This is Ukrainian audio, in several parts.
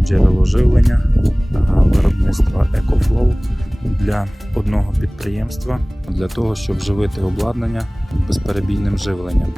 джерело живлення оживлення виробництва EcoFlow для одного підприємства для того, щоб живити обладнання безперебійним живленням.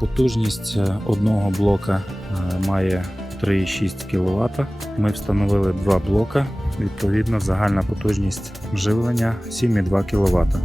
Потужність е, одного блока е, має 3,6 кВт. Ми встановили два блока. Відповідно, загальна потужність живлення 7,2 кВт.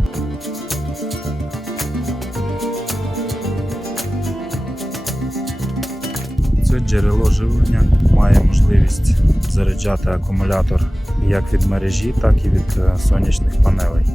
Це джерело живлення має можливість заряджати акумулятор як від мережі, так і від е, сонячних панелей.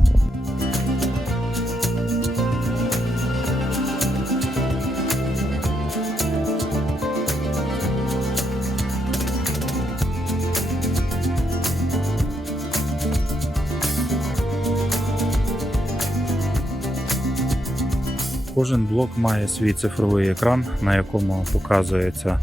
Кожен блок має свій цифровий екран, на якому показується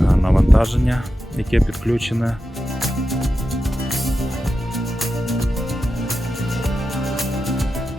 е, навантаження, яке підключене.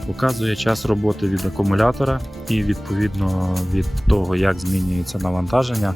Показує час роботи від акумулятора і відповідно від того, як змінюється навантаження,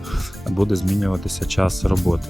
буде змінюватися час роботи.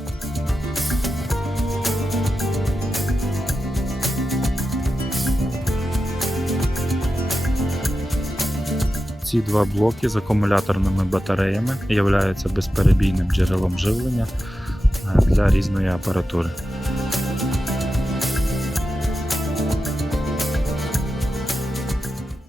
Ці два блоки з акумуляторними батареями являються безперебійним джерелом живлення е, для різної апаратури.